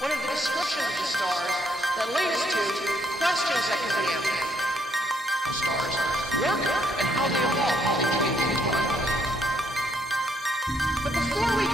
One of the descriptions of the stars that lead us to questions that can be answered. Stars work and how they evolve. But before we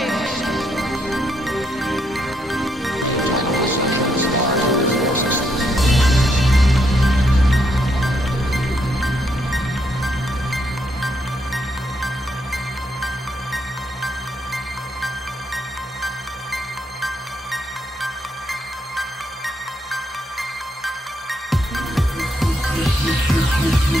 Stars,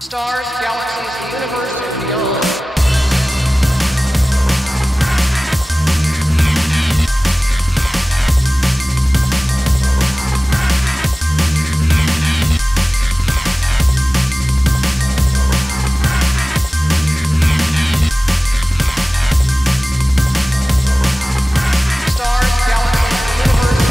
Stars, galaxies, universe, and beyond.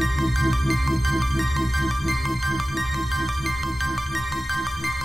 Thank you.